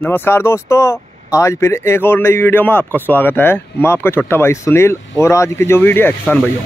नमस्कार दोस्तों, आज फिर एक और नई वीडियो में आपका स्वागत है। मैं आपका छोटा भाई सुनील और आज की जो वीडियो है, किसान भाइयों।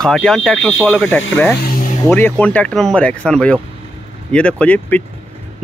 खाटियान ट्रैक्टर्स वालों का ट्रैक्टर है और ये कॉन्टैक्ट नंबर है, किसान भाइयों? ये देखो जी पिच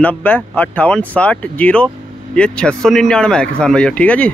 नब्बे, अट्ठावन, साठ, ज़ीरो, ये छः सौ निन्यानवे है, किसान भैया ठीक है जी?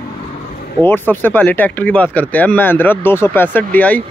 और सबसे पहले ट्रैक्टर की बात करते हैं, महिंद्रा दो सौ पैंसठ D I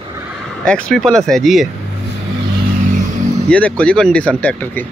X P plus है जी ये। ये देखो जी कंडीशन ट्रैक्टर की।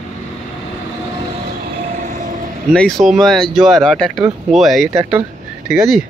नई सो में जो है रहा ट्रैक्टर, वो है ये ट्रैक्टर, ठीक है जी?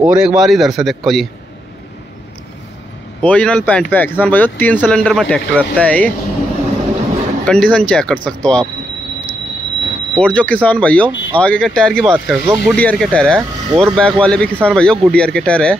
और एक बार इधर से देखो जी। ओरिजिनल पैंट पे है किसान भाई तीन सिलेंडर में ट्रैक्टर रहता है ये। कंडीशन चेक कर सकते हो आप। और जो किसान भाइयों, आगे के टायर की बात करें तो गुड ईयर के टायर है, और बैक वाले भी किसान भाइयों गुड ईयर के टायर है।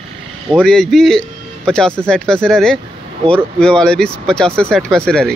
और ये भी पचास से साठ पैसे रह रहे, और वे वाले भी पचास से साठ पैसे रह रहे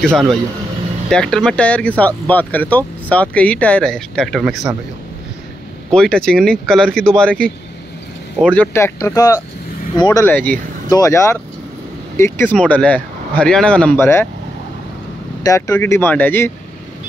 किसान भाइयों। ट्रैक्टर में टायर की बात करें तो सात के ही टायर है ट्रैक्टर में, किसान भाइयों। कोई टचिंग नहीं कलर की दोबारा की। और जो ट्रैक्टर का मॉडल है जी 2021 मॉडल है, हरियाणा का नंबर है। ट्रैक्टर की डिमांड है जी,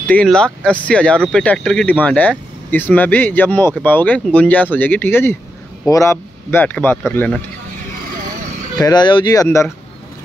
तीन लाख अस्सी हज़ार रुपये ट्रैक्टर की डिमांड है। इसमें भी जब मौके पाओगे, गुंजाइश हो जाएगी, ठीक है जी? और आप बैठ के बात कर लेना, ठीक। फिर आ जाओ जी अंदर।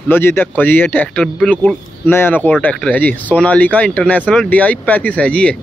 लो जी देखो जी, ये ट्रैक्टर बिल्कुल नया नकोर ट्रैक्टर है जी। सोनाली का इंटरनेशनल डी आई पैंतीस है जी ये।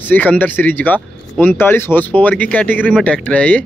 सिकंदर सीरीज़ का। उनतालीस हॉर्स पावर की कैटेगरी में ट्रैक्टर है ये।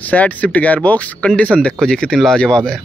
Set shift gear box condition देखो जी, कितनी लाजवाब है।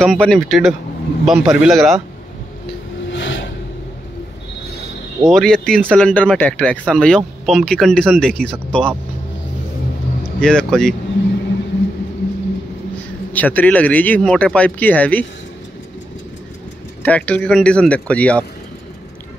कंपनी फिटेड बम्पर भी लग रहा। और ये तीन सिलेंडर में ट्रैक्टर है। किसान भैया पंप की कंडीशन देख ही सकते हो आप। ये देखो जी। छतरी लग रही है जी मोटे पाइप की हैवी ट्रैक्टर की कंडीशन देखो जी आप।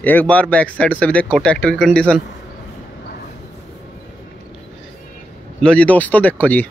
एक बार बैक साइड से भी देखो ट्रैक्टर की कंडीशन लो जी दोस्तों देखो जी।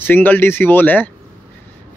सिंगल डीसी वोल है।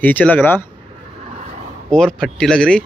हीच लग रहा। और फट्टी लग रही।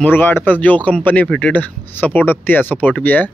मुरगाड़ पर जो कंपनी फिटेड सपोर्ट आती है सपोर्ट भी है।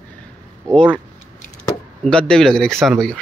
और गद्दे भी लग रहे किसान भाई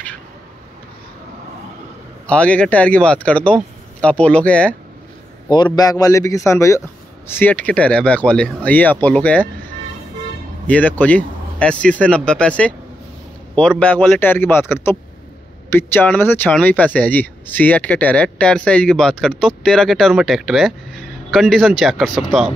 आगे के टायर की बात कर दो अपोलो के है। और बैक वाले भी किसान भाई सी एट के टायर है बैक वाले। ये अपोलो के है। ये देखो जी अस्सी से नब्बे पैसे। और बैक वाले टायर की बात कर तो पचानवे से छियानवे पैसे है जी। सी एट के टायर है टायर साइज़ की बात कर तो तेरह के टायर में ट्रैक्टर है। कंडीशन चेक कर सकते हो आप।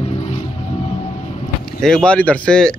एक बार इधर से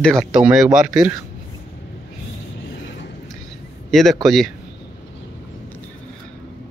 दिखाता हूँ मैं एक बार फिर। ये देखो जी।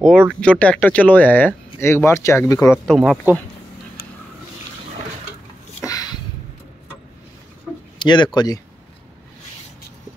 और जो ट्रैक्टर चलोया है एक बार चेक भी करवाता हूँ मैं आपको। ये देखो जी।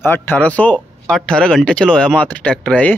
अट्ठारह सौ अट्ठारह घंटे चलोया मात्र ट्रैक्टर है ये।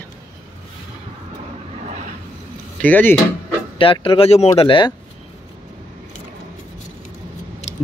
ठीक है जी? ट्रैक्टर का जो मॉडल है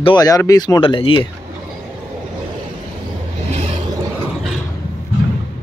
2020 मॉडल है जी ये।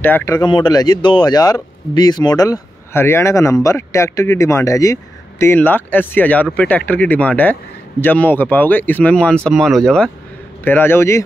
ट्रैक्टर का मॉडल है जी 2020 मॉडल हरियाणा का नंबर, ट्रैक्टर की डिमांड है जी। तीन लाख अस्सी हज़ार रुपये ट्रैक्टर की डिमांड है। जब मौके पाओगे, इसमें मान सम्मान हो जाएगा। फिर आ जाओ जी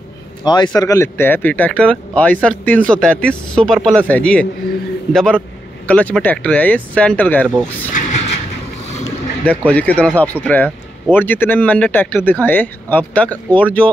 आयसर का लेते हैं फिर ट्रैक्टर। आयसर तीन सौ तैंतीस, सुपर प्लस है जी ये। डबल क्लच में ट्रैक्टर है ये, सेंटर गैर बॉक्स। देखो जी कितना साफ़ सुथरा है। और जितने मैंने ट्रैक्टर दिखाए, अब तक और जो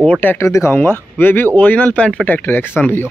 और ट्रैक्टर दिखाऊँगा, वे भी ओरिजिनल पैंट पे ट्रैक्टर है, किसान भैया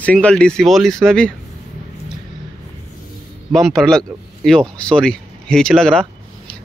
सिंगल डीसी वॉल इसमें भी। बम्पर लग, यो सॉरी हीच लग रहा।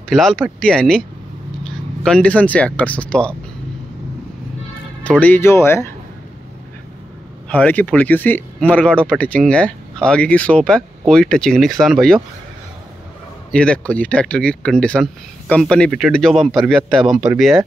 फ़िलहाल पट्टी है नहीं। कंडीशन चेक कर सकते हो आप। थोड़ी जो है हल्की फुल्की सी मरगाड़ो पर टचिंग है। आगे की सोप है, कोई टचिंग नहीं, किसान भाइयों। ये देखो जी ट्रैक्टर की कंडीशन कंपनी फिटेड जो बम्पर भी आता है बम्पर भी है।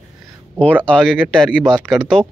और आगे के टायर की बात कर तो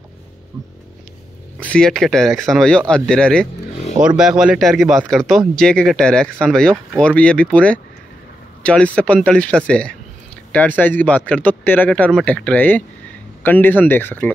सी एट के टायर है, किसान भाइयों अद्धे रह रहे। और बैक वाले टायर की बात कर तो जे के टायर है, किसान भाइयों, और भी ये भी पूरे चालीस से पैंतालीस पैसे है। टायर साइज़ की बात कर तो तेरह के टायर में ट्रैक्टर है ये। कंडीशन देख सक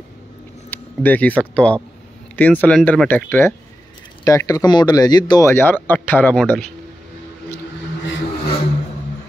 देख ही सकते हो आप। तीन सिलेंडर में ट्रैक्टर है। ट्रैक्टर का मॉडल है जी 2018 मॉडल।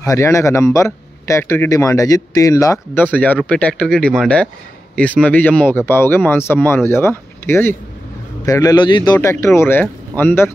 हरियाणा का नंबर, ट्रैक्टर की डिमांड है जी, तीन लाख दस हज़ार रुपये ट्रैक्टर की डिमांड है। इसमें भी जब मौके पाओगे, मान सम्मान हो जाएगा। ठीक है जी? फिर ले लो जी, दो ट्रैक्टर हो रहे हैं। अंदर।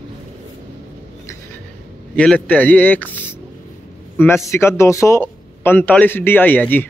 ये लेते हैं जी एक मैसी का दो सौ पैंतालीस डी आई है जी।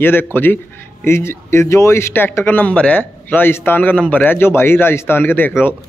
ये देखो जी इस, जो इस ट्रैक्टर का नंबर है राजस्थान का नंबर है जो भाई राजस्थान के देख रहे हो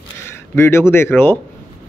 वीडियो को देख रहे हो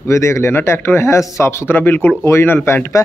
वे देख लेना ट्रैक्टर है साफ़ सुथरा बिल्कुल ओरिजिनल पैंट पे।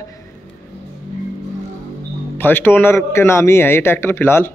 फ़र्स्ट ओनर के नाम ही है ये ट्रैक्टर फ़िलहाल।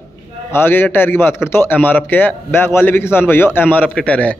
आगे के टायर की बात करते हो एम के है। बैक वाले भी किसान भैया एम के टायर है।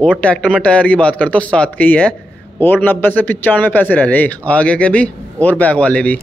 और ट्रैक्टर में टायर की बात करते हो सात के ही है। और नब्बे से पचानवे पैसे रह रहे आगे के भी और बैक वाले भी।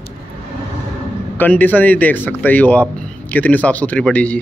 कंडीशन ही देख सकते ही हो आप। कितनी साफ़ सुथरी पड़ी जी।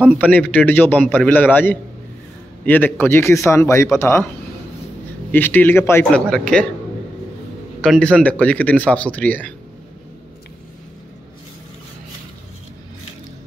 कंपनी फिटेड जो बम्पर भी लग रहा जी। ये देखो जी, किसान भाई पता। स्टील के पाइप लगा रखे। कंडीशन देखो जी, कितनी साफ़ सुथरी है।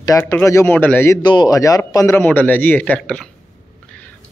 ट्रैक्टर का जो मॉडल है जी 2015 मॉडल है जी ये ट्रैक्टर।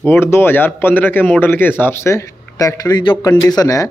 और 2015 के मॉडल के हिसाब से ट्रैक्टर की जो कंडीशन है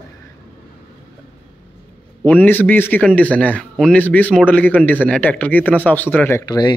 19-20 की कंडीशन है। 19-20 मॉडल की कंडीशन है। ट्रैक्टर की इतना साफ़ सुथरा ट्रैक्टर है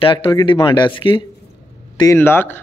ट्रैक्टर की डिमांड है इसकी तीन लाख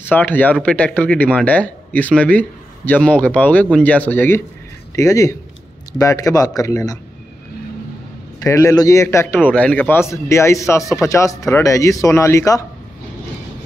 साठ हज़ार रुपये ट्रैक्टर की डिमांड है। इसमें भी जब मौके पाओगे, गुंजाइश हो जाएगी। ठीक है जी? बैठ के बात कर लेना। फिर ले लो जी, एक ट्रैक्टर हो रहा है इनके पास। डी आई सात सौ पचास थर्ड है जी, सोनाली का।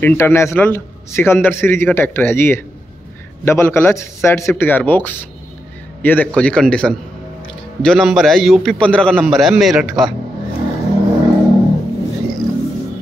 इंटरनेशनल सिकंदर सीरीज़ का ट्रैक्टर है जी ये। Double clutch, side shift gear box. ये देखो जी कंडीशन। जो नंबर है यूपी पंद्रह का नंबर है, मेरठ का।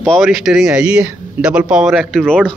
पावर स्टेयरिंग है जी ये डबल पावर एक्टिव रोड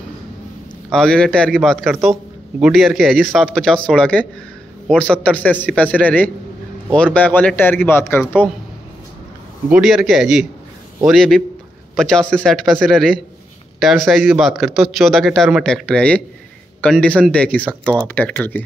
आगे के टायर की बात कर तो गुडियर के है जी, सात पचास सोलह के, और सत्तर से अस्सी पैसे रह रहे। और बैक वाले टायर की बात कर तो गुडियर के है जी, और ये भी पचास से साठ पैसे रह रहे। टायर साइज़ की बात करते हो, चौदह के टायर में ट्रैक्टर है ये। कंडीशन देख ही सकते हो आप ट्रैक्टर की।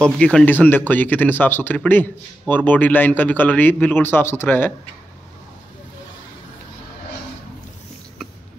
पब की कंडीशन देखो जी, कितनी साफ़ सुथरी पड़ी और बॉडी लाइन का भी कलर ही बिल्कुल साफ़ सुथरा है।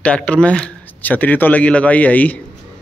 ट्रैक्टर में छतरी तो लगी लगाई है ही,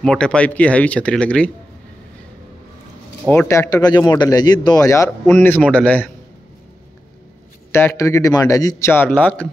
मोटे पाइप की है भी छतरी लग रही। और ट्रैक्टर का जो मॉडल है जी 2019 मॉडल है। ट्रैक्टर की डिमांड है जी, चार लाख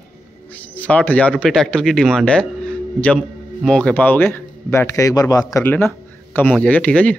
साठ हज़ार रुपये ट्रैक्टर की डिमांड है। जब मौके पाओगे, बैठ कर एक बार बात कर लेना, कम हो जाएगा, ठीक है जी?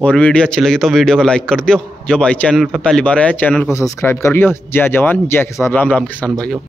और वीडियो अच्छी लगी तो वीडियो को लाइक कर दियो। जो भाई चैनल पर पहली बार आया, चैनल को सब्सक्राइब कर लियो। जय जवान, जय किसान, राम राम किसान भाइयों।